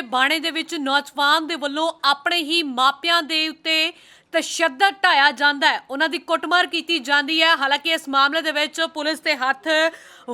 ਦੇ ਬਾਣੇ ਦੇ ਵਿੱਚ ਨੌਜਵਾਨ ਦੇ ਵੱਲੋਂ ਆਪਣੇ ਹੀ ਮਾਪਿਆਂ ਦੇ ਉੱਤੇ ਤਸ਼ੱਦਦ ਢਾਇਆ ਜਾਂਦਾ ਹੈ। ਉਹਨਾਂ ਦੀ ਕੁੱਟਮਾਰ ਕੀਤੀ ਜਾਂਦੀ ਹੈ। ਹਾਲਾਂਕਿ ਇਸ ਮਾਮਲੇ ਦੇ ਵਿੱਚ ਪੁਲਿਸ ਦੇ ਹੱਥ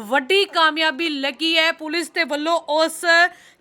ਵੱਡੀ ਕਾਮਯਾਬੀ ਲੱਗੀ ਹੈ। ਪੁਲਿਸ ਦੇ ਵੱਲੋਂ ਉਸ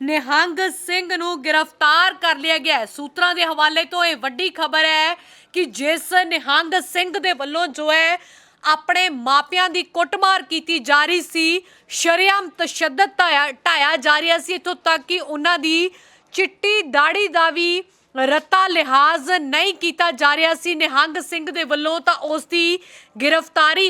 ਨਿਹੰਗ ਸਿੰਘ ਨੂੰ ਗ੍ਰਿਫਤਾਰ ਕਰ ਲਿਆ ਗਿਆ ਹੈ। ਸੂਤਰਾਂ ਦੇ ਹਵਾਲੇ ਤੋਂ ਇਹ ਵੱਡੀ ਖਬਰ ਹੈ ਕਿ ਜਿਸ ਨਿਹੰਗ ਸਿੰਘ ਦੇ ਵੱਲੋਂ ਜੋ ਹੈ ਆਪਣੇ ਮਾਪਿਆਂ ਦੀ ਕੁੱਟਮਾਰ ਕੀਤੀ ਜਾ ਰਹੀ ਸੀ। ਸ਼ਰੇਆਮ ਤਸ਼ੱਦਦ ਢਾਇਆ ਜਾ ਰਿਹਾ ਸੀ ਇੱਥੋਂ ਤੱਕ ਕਿ ਉਹਨਾਂ ਦੀ ਚਿੱਟੀ ਦਾੜੀ ਦਾ ਵੀ ਰਤਾ ਲਿਹਾਜ਼ ਨਹੀਂ ਕੀਤਾ ਜਾ ਰਿਹਾ ਸੀ। ਨਿਹੰਗ ਸਿੰਘ ਦੇ ਵੱਲੋਂ ਤਾਂ ਉਸ ਦੀ ਗ੍ਰਿਫਤਾਰੀ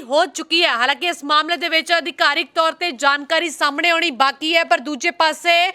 ਹੋ ਚੁੱਕੀ ਹੈ। ਹਾਲਾਂਕਿ ਇਸ ਮਾਮਲੇ ਦੇ ਵਿੱਚ ਅਧਿਕਾਰਿਕ ਤੌਰ ਤੇ ਜਾਣਕਾਰੀ ਸਾਹਮਣੇ ਆਉਣੀ ਬਾਕੀ ਹੈ, ਪਰ ਦੂਜੇ ਪਾਸੇ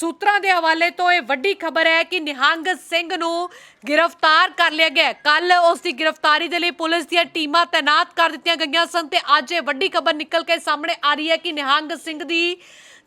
ਸੂਤਰਾਂ ਦੇ ਹਵਾਲੇ ਤੋਂ ਇਹ ਵੱਡੀ ਖਬਰ ਹੈ ਕਿ ਨਿਹੰਗ ਸਿੰਘ ਨੂੰ ਗ੍ਰਿਫਤਾਰ ਕਰ ਲਿਆ ਗਿਆ ਕੱਲ ਉਸ ਦੀ ਗ੍ਰਿਫਤਾਰੀ ਦੇ ਲਈ ਪੁਲਿਸ ਦੀਆਂ ਟੀਮਾਂ ਤਾਇਨਾਤ ਕਰ ਦਿੱਤੀਆਂ ਗਈਆਂ ਸਨ ਤੇ ਅੱਜ ਇਹ ਵੱਡੀ ਖਬਰ ਨਿਕਲ ਕੇ ਸਾਹਮਣੇ ਆ ਰਹੀ ਹੈ ਕਿ ਨਿਹੰਗ ਸਿੰਘ ਦੀ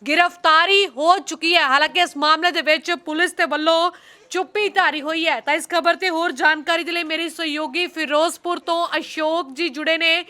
ਗ੍ਰਿਫਤਾਰੀ ਹੋ ਚੁੱਕੀ ਹੈ। ਹਾਲਾਂਕਿ ਇਸ ਮਾਮਲੇ ਦੇ ਵਿੱਚ ਪੁਲਿਸ ਦੇ ਵੱਲੋਂ ਚੁੱਪੀ ਧਾਰੀ ਹੋਈ ਹੈ। ਤਾਂ ਇਸ ਖਬਰ ਤੇ ਹੋਰ ਜਾਣਕਾਰੀ ਦੇ ਲਈ ਮੇਰੀ ਸਹਿਯੋਗੀ ਫਿਰੋਜ਼ਪੁਰ ਤੋਂ ਅਸ਼ੋਕ ਜੀ ਜੁੜੇ ਨੇ।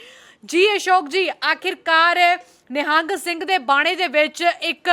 ਜੀ ਅਸ਼ੋਕ ਜੀ, ਆਖਿਰਕਾਰ ਨਿਹੰਗ ਸਿੰਘ ਦੇ ਬਾਣੇ ਦੇ ਵਿੱਚ ਇੱਕ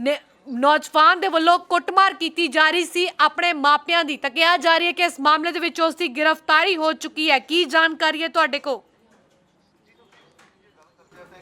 ਨੇ- ਨੌਜਵਾਨ ਦੇ ਵੱਲੋਂ ਕੁੱਟਮਾਰ ਕੀਤੀ ਜਾ ਰਹੀ ਸੀ, ਆਪਣੇ ਮਾਪਿਆਂ ਦੀ। ਤਾਂ ਕਿਹਾ ਜਾ ਰਹੀ ਹੈ ਕਿ ਇਸ ਮਾਮਲੇ ਦੇ ਵਿੱਚ ਉਸ ਦੀ ਗ੍ਰਿਫਤਾਰੀ ਹੋ ਚੁੱਕੀ ਹੈ। ਕੀ ਜਾਣਕਾਰੀ ਹੈ ਤੁਹਾਡੇ ਕੋਲ?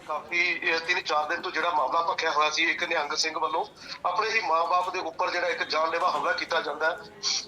ਕਾਫੀ ਤਿੰਨ ਚਾਰ ਦਿਨ ਤੋਂ ਜਿਹੜਾ ਮਾਮਲਾ ਭਖਿਆ ਹੋਇਆ ਸੀ ਇੱਕ ਨਿਹੰਗ ਸਿੰਘ ਵੱਲੋਂ ਆਪਣੇ ਹੀ ਮਾਪੇ ਦੇ ਉੱਪਰ ਜਿਹੜਾ ਇੱਕ ਜਾਨਲੇਵਾ ਹਮਲਾ ਕੀਤਾ ਜਾਂਦਾ ਹੈ।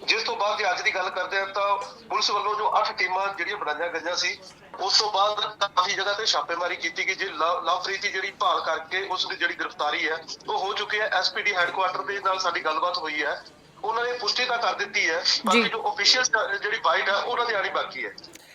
ਜਿਸ ਤੋਂ ਬਾਅਦ ਜੇ ਅੱਜ ਦੀ ਗੱਲ ਕਰਦੇ ਹਾਂ ਤਾਂ ਪੁਲਿਸ ਵੱਲੋਂ ਜੋ 8 ਟੀਮਾਂ ਜਿਹੜੀਆਂ ਬਣਾਈਆਂ ਗਈਆਂ ਸੀ ਉਸ ਤੋਂ ਬਾਅਦ ਕਾਫੀ ਜਗ੍ਹਾ ਤੇ ਛਾਪੇਮਾਰੀ ਕੀਤੀ ਗਈ ਜੇ ਲਵ- ਲਵਪ੍ਰੀਤ ਦੀ ਜਿਹੜੀ ਭਾਲ ਕਰਕੇ ਉਸ ਦੀ ਜਿਹੜੀ ਗ੍ਰਿਫਤਾਰੀ ਹੈ ਉਹ ਹੋ ਚੁੱਕੀ ਹੈ। ਐਸਪੀਡੀ ਹੈੱਡਕੁਆਟਰ ਦੇ ਨਾਲ ਸਾਡੀ ਗੱਲਬਾਤ ਹੋਈ ਹੈ। ਉਹਨਾਂ ਨੇ ਪੁਸ਼ਟੀ ਤਾਂ ਕਰ ਦਿੱਤੀ ਹੈ ਬਾਕੀ ਜੋ ਅਫੀਸ਼ੀਅਲ ਜਿਹੜੀ ਬਾਈਟ ਹੈ ਉਹਨਾਂ ਦੀ ਆਣੀ ਬਾਕੀ ਹੈ।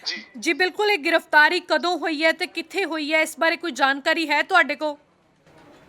ਜੀ। ਜੀ ਬਿਲਕੁਲ ਇਹ ਗ੍ਰਿਫਤਾਰੀ ਕਦੋਂ ਹੋਈ ਹੈ ਤੇ ਕਿੱਥੇ ਹੋਈ ਹੈ? ਇਸ ਬਾਰੇ ਕੋਈ ਜਾਣਕਾਰੀ ਹੈ ਤੁਹਾਡੇ ਕੋਲ?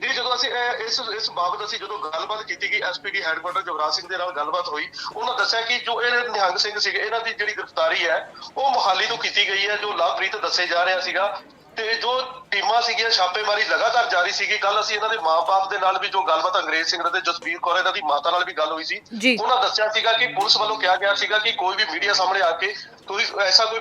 ਜੀ ਜਦੋਂ ਅਸੀਂ ਇਹ- ਇਸ ਇਸ ਬਾਬਤ ਅਸੀਂ ਜਦੋਂ ਗੱਲਬਾਤ ਕੀਤੀ ਗਈ ਐਸਪੀਡੀ ਹੈੱਡਕੁਆਟਰ ਜਵਰਾਜ ਸਿੰਘ ਦੇ ਨਾਲ ਗੱਲਬਾਤ ਹੋਈ ਉਹਨਾਂ ਦੱਸਿਆ ਕਿ ਜੋ ਇਹ ਨਿਹੰਗ ਸਿੰਘ ਸੀਗੇ ਇਹਨਾਂ ਦੀ ਜਿਹੜੀ ਗ੍ਰਿਫਤਾਰੀ ਹੈ ਉਹ ਮੁਹਾਲੀ ਤੋਂ ਕੀਤੀ ਗਈ ਹੈ ਜੋ ਲਵਪ੍ਰੀਤ ਦੱਸੇ ਜਾ ਰਿਹਾ ਸੀਗਾ। ਤੇ ਜੋ ਟੀਮਾਂ ਸੀਗੀਆਂ ਛਾਪੇਮਾਰੀ ਲਗਾਤਾਰ ਜਾਰੀ ਸੀਗੀ ਕੱਲ ਅਸੀਂ ਇਹਨਾਂ ਦੇ ਮਾਪੇ ਦੇ ਨਾਲ ਵੀ ਜੋ ਗੱਲਬਾਤ ਅੰਗਰੇਜ਼ ਸਿੰਘ ਤੇ ਜਸਵੀਰ ਕੌਰ ਇਹਨਾਂ ਦੀ ਮਾਤਾ ਨਾਲ ਵੀ ਗੱਲ ਹੋਈ ਸੀ। ਉਹਨਾਂ ਦੱਸਿਆ ਸੀਗਾ ਕਿ ਪੁਲਿਸ ਵੱਲੋਂ ਕਿਹਾ ਗਿਆ ਸੀਗਾ ਕਿ ਕੋਈ ਵੀ ਮੀਡੀਆ ਸਾਹਮਣੇ ਆ ਕੇ ਤੁਸੀਂ ਐਸਾ ਕੋਈ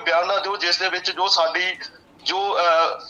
ਬਿਆਨ ਨਾ ਦਿਓ ਜਿਸ ਦੇ ਵਿੱਚ ਜੋ ਸਾਡੀ ਜੋ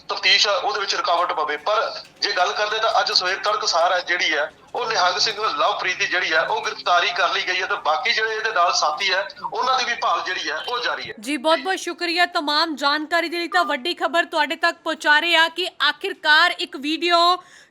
ਤਫਤੀਸ਼ ਆ ਉਹਦੇ ਵਿੱਚ ਰੁਕਾਵਟ ਪਵੇ ਪਰ ਜੇ ਗੱਲ ਕਰਦੇ ਤਾਂ ਅੱਜ ਸਵੇਰ ਤੜਕਸਾਰ ਹੈ ਜਿਹੜੀ ਹੈ ਉਹ ਨਿਹੰਗ ਸਿੰਘ ਲਵਪ੍ਰੀਤ ਦੀ ਜਿਹੜੀ ਹੈ ਉਹ ਗ੍ਰਿਫਤਾਰੀ ਕਰ ਲਈ ਗਈ ਹੈ ਤੇ ਬਾਕੀ ਜਿਹੜੇ ਇਹਦੇ ਨਾਲ ਸਾਥੀ ਹੈ ਉਹਨਾਂ ਦੀ ਵੀ ਭਾਲ ਜਿਹੜੀ ਹੈ ਉਹ ਜਾਰੀ ਹੈ ਜੀ ਬਹੁਤ ਬਹੁਤ ਸ਼ੁਕਰੀਆ तमाम ਜਾਣਕਾਰੀ ਦੇ ਲਈ ਤਾਂ ਵੱਡੀ ਖਬਰ ਤੁਹਾਡੇ ਤੱਕ ਪਹੁੰਚਾ ਰਹੇ ਆ ਕਿ ਆਖਿਰਕਾਰ ਇੱਕ ਵੀਡੀਓ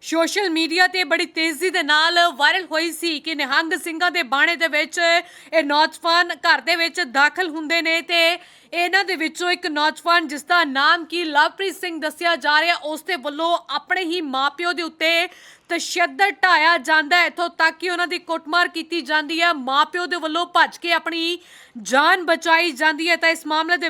ਸੋਸ਼ਲ ਮੀਡੀਆ ਤੇ ਬੜੀ ਤੇਜ਼ੀ ਦੇ ਨਾਲ ਵਾਇਰਲ ਹੋਈ ਸੀ ਕਿ ਨਿਹੰਗ ਸਿੰਘਾਂ ਦੇ ਬਾਣੇ ਦੇ ਵਿੱਚ ਇਹ ਨੌਜਵਾਨ ਘਰ ਦੇ ਵਿੱਚ ਦਾਖਲ ਹੁੰਦੇ ਨੇ ਤੇ ਇਹਨਾਂ ਦੇ ਵਿੱਚੋਂ ਇੱਕ ਨੌਜਵਾਨ ਜਿਸ ਦਾ ਨਾਮ ਕੀ ਲਵਪ੍ਰੀਤ ਸਿੰਘ ਦੱਸਿਆ ਜਾ ਰਿਹਾ ਉਸ ਦੇ ਵੱਲੋਂ ਆਪਣੇ ਹੀ ਮਾਪਿਓ ਦੇ ਉੱਤੇ ਤਸ਼ੱਦਦ ਢਾਇਆ ਜਾਂਦਾ ਹੈ। ਇਥੋਂ ਤੱਕ ਕਿ ਉਹਨਾਂ ਦੀ ਕੁੱਟਮਾਰ ਕੀਤੀ ਜਾਂਦੀ ਹੈ। ਮਾਪਿਓ ਦੇ ਵੱਲੋਂ ਭੱਜ ਕੇ ਆਪਣੀ ਜਾਨ ਬਚਾਈ ਜਾਂਦੀ ਹੈ। ਤਾਂ ਇਸ ਮਾਮਲੇ ਦੇ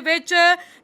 ਵਿੱਚ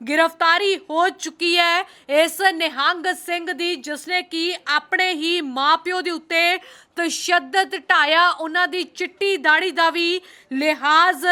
ਗ੍ਰਿਫਤਾਰੀ ਹੋ ਚੁੱਕੀ ਹੈ। ਇਸ ਨਿਹੰਗ ਸਿੰਘ ਦੀ ਜਿਸਨੇ ਕਿ ਆਪਣੇ ਹੀ ਮਾਪਿਓ ਦੇ ਉੱਤੇ ਤਸ਼ੱਦਦ ਢਾਇਆ, ਉਹਨਾਂ ਦੀ ਚਿੱਟੀ ਦਾੜੀ ਦਾ ਵੀ ਲਿਹਾਜ਼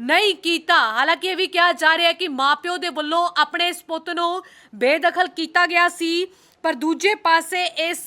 ਨਹੀਂ ਕੀਤਾ। ਹਾਲਾਂਕਿ ਇਹ ਵੀ ਕਿਹਾ ਜਾ ਰਿਹਾ ਹੈ ਕਿ ਮਾਪਿਓ ਦੇ ਵੱਲੋਂ ਆਪਣੇ ਇਸ ਪੁੱਤ ਨੂੰ ਬੇਦਖਲ ਕੀਤਾ ਗਿਆ ਸੀ। ਪਰ ਦੂਜੇ ਪਾਸੇ ਇਸ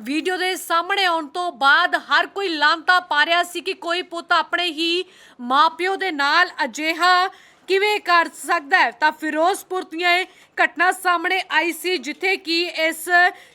ਵੀਡੀਓ ਦੇ ਸਾਹਮਣੇ ਆਉਣ ਤੋਂ ਬਾਅਦ ਹਰ ਕੋਈ ਲਾਂਤਾ ਪਾ ਰਿਹਾ ਸੀ ਕਿ ਕੋਈ ਪੁੱਤ ਆਪਣੇ ਹੀ ਮਾਪਿਓ ਦੇ ਨਾਲ ਅਜਿਹਾ ਕਿਵੇਂ ਕਰ ਸਕਦਾ ਹੈ। ਤਾਂ ਫਿਰੋਜ਼ਪੁਰ ਦੀਆਂ ਇਹ ਘਟਨਾ ਸਾਹਮਣੇ ਆਈ ਸੀ, ਜਿੱਥੇ ਕਿ ਇਸ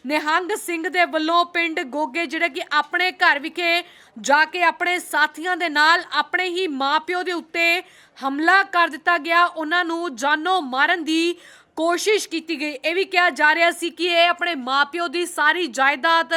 ਨਿਹੰਗ ਸਿੰਘ ਦੇ ਵੱਲੋਂ ਪਿੰਡ ਗੋਗੇ, ਜਿਹੜਾ ਕਿ ਆਪਣੇ ਘਰ ਵਿਖੇ ਜਾ ਕੇ ਆਪਣੇ ਸਾਥੀਆਂ ਦੇ ਨਾਲ ਆਪਣੇ ਹੀ ਮਾਪਿਓ ਦੇ ਉੱਤੇ ਹਮਲਾ ਕਰ ਦਿੱਤਾ ਗਿਆ। ਉਹਨਾਂ ਨੂੰ ਜਾਨੋਂ ਮਾਰਨ ਦੀ ਕੋਸ਼ਿਸ਼ ਕੀਤੀ ਗਈ। ਇਹ ਵੀ ਕਿਹਾ ਜਾ ਰਿਹਾ ਸੀ ਕਿ ਇਹ ਆਪਣੇ ਮਾਪਿਓ ਦੀ ਸਾਰੀ ਜਾਇਦਾਦ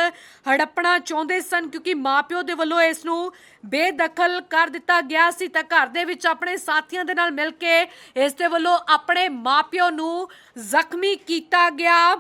ਹੜੱਪਣਾ ਚਾਹੁੰਦੇ ਸਨ ਕਿਉਂਕਿ ਮਾਪਿਓ ਦੇ ਵੱਲੋਂ ਇਸ ਨੂੰ ਬੇਦਖਲ ਕਰ ਦਿੱਤਾ ਗਿਆ ਸੀ। ਤਾਂ ਘਰ ਦੇ ਵਿੱਚ ਆਪਣੇ ਸਾਥੀਆਂ ਦੇ ਨਾਲ ਮਿਲ ਕੇ ਇਸ ਦੇ ਵੱਲੋਂ ਆਪਣੇ ਮਾਪਿਓ ਨੂੰ ਜ਼ਖਮੀ ਕੀਤਾ ਗਿਆ।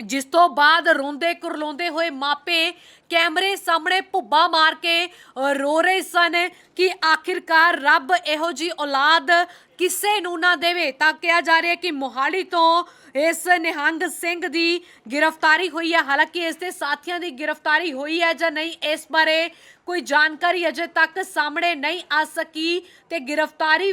ਜਿਸ ਤੋਂ ਬਾਅਦ ਰੋਂਦੇ ਕੁਰਲਾਉਂਦੇ ਹੋਏ ਮਾਪੇ ਕੈਮਰੇ ਸਾਹਮਣੇ ਭੁੱਬਾ ਮਾਰ ਕੇ ਰੋ ਰਹੇ ਸਨ ਕਿ ਆਖਿਰਕਾਰ ਰੱਬ ਇਹੋ ਜੀ ਔਲਾਦ ਕਿਸੇ ਨੂੰ ਨਾ ਦੇਵੇ ਤਾਂ ਕਿਹਾ ਜਾ ਰਿਹਾ ਹੈ ਕਿ ਮੋਹਾਲੀ ਤੋਂ ਇਸ ਨਿਹੰਗ ਸਿੰਘ ਦੀ ਗ੍ਰਿਫਤਾਰੀ ਹੋਈ ਹੈ। ਹਾਲਾਂਕਿ ਇਸ ਦੇ ਸਾਥੀਆਂ ਦੀ ਗ੍ਰਿਫਤਾਰੀ ਹੋਈ ਹੈ ਜਾਂ ਨਹੀਂ, ਇਸ ਬਾਰੇ ਕੋਈ ਜਾਣਕਾਰੀ ਅਜੇ ਤੱਕ ਸਾਹਮਣੇ ਨਹੀਂ ਆ ਸਕੀ ਤੇ ਗ੍ਰਿਫਤਾਰੀ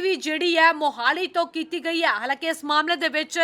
ਵੀ ਜਿਹੜੀ ਹੈ, ਮੋਹਾਲੀ ਤੋਂ ਕੀਤੀ ਗਈ ਹੈ। ਹਾਲਾਂਕਿ ਇਸ ਮਾਮਲੇ ਦੇ ਵਿੱਚ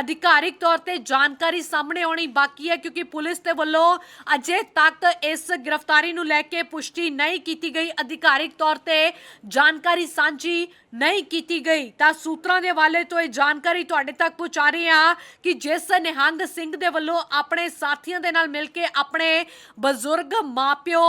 ਅਧਿਕਾਰਿਕ ਤੌਰ ਤੇ ਜਾਣਕਾਰੀ ਸਾਹਮਣੇ ਆਉਣੀ ਬਾਕੀ ਹੈ ਕਿਉਂਕਿ ਪੁਲਿਸ ਦੇ ਵੱਲੋਂ ਅਜੇ ਤੱਕ ਇਸ ਗ੍ਰਿਫਤਾਰੀ ਨੂੰ ਲੈ ਕੇ ਪੁਸ਼ਟੀ ਨਹੀਂ ਕੀਤੀ ਗਈ। ਅਧਿਕਾਰਿਕ ਤੌਰ ਤੇ ਜਾਣਕਾਰੀ ਸਾਂਝੀ ਨਹੀਂ ਕੀਤੀ ਗਈ। ਤਾਂ ਸੂਤਰਾਂ ਦੇ ਹਵਾਲੇ ਤੋਂ ਇਹ ਜਾਣਕਾਰੀ ਤੁਹਾਡੇ ਤੱਕ ਪਹੁੰਚਾ ਰਹੇ ਹਾਂ। ਕਿ ਜਿਸ ਨਿਹੰਗ ਸਿੰਘ ਦੇ ਵੱਲੋਂ ਆਪਣੇ ਸਾਥੀਆਂ ਦੇ ਨਾਲ ਮਿਲ ਕੇ ਆਪਣੇ ਬਜ਼ੁਰਗ ਮਾਪਿਓ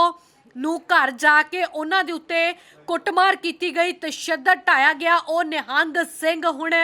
ਨੂੰ ਘਰ ਜਾ ਕੇ ਉਹਨਾਂ ਦੇ ਉੱਤੇ ਕੁੱਟਮਾਰ ਕੀਤੀ ਗਈ ਤਸ਼ੱਦਦ ਢਾਇਆ ਗਿਆ। ਉਹ ਨਿਹੰਗ ਸਿੰਘ ਹੁਣ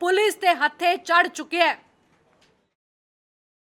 ਪੁਲਿਸ ਦੇ ਹੱਥੇ ਚੜ ਚੁੱਕਿਆ ਹੈ।